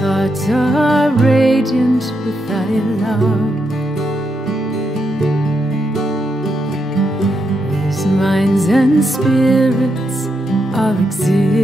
hearts are radiant with thy love. These minds and spirits are exhilarated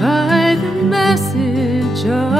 by the message of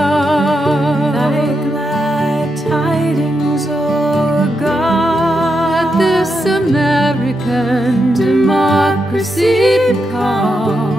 Thy glad tidings, O God. Let this American democracy come,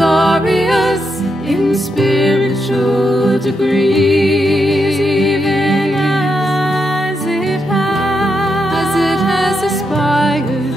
glorious in spiritual degrees, even as it has, as it has aspired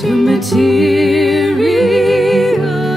to material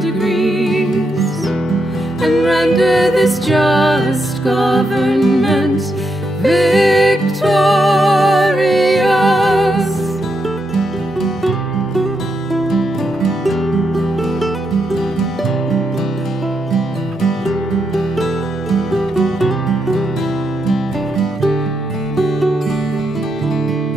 degrees, and render this just government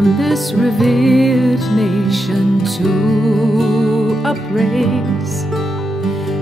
confirm this revered nation to upraise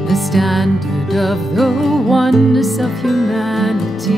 the standard of the oneness of humanity.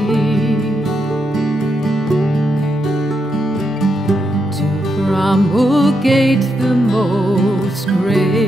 To promulgate the most great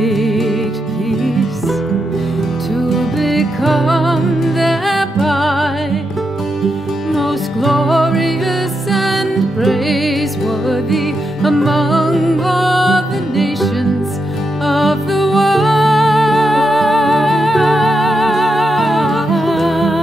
among all the nations of the world.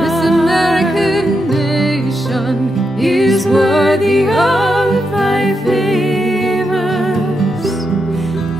This American nation is worthy of thy favors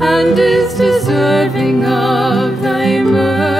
and is deserving of thy mercy.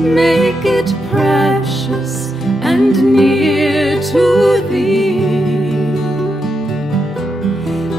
Make it precious and near to thee.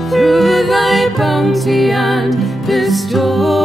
Through thy bounty and bestow.